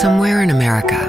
Somewhere in America,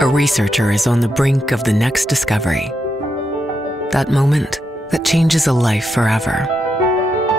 a researcher is on the brink of the next discovery. That moment that changes a life forever.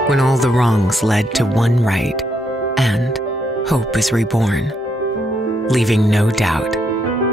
When all the wrongs led to one right and hope is reborn. Leaving no doubt,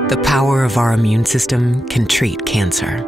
the power of our immune system can treat cancer.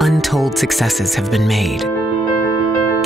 Untold successes have been made.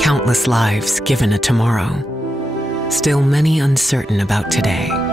Countless lives given a tomorrow. Still many uncertain about today.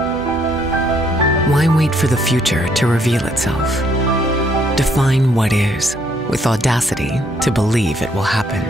Why wait for the future to reveal itself? Define what is with audacity to believe it will happen.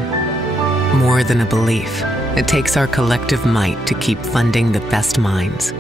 More than a belief, it takes our collective might to keep funding the best minds,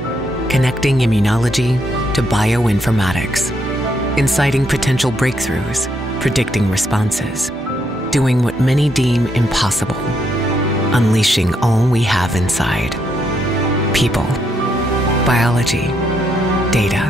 connecting immunology to bioinformatics, inciting potential breakthroughs, predicting responses, doing what many deem impossible, unleashing all we have inside people, biology, data.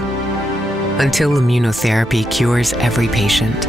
Until immunotherapy cures every patient,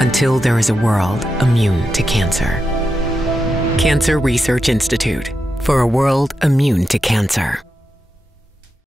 until there is a world immune to cancer. Cancer Research Institute for a world immune to cancer.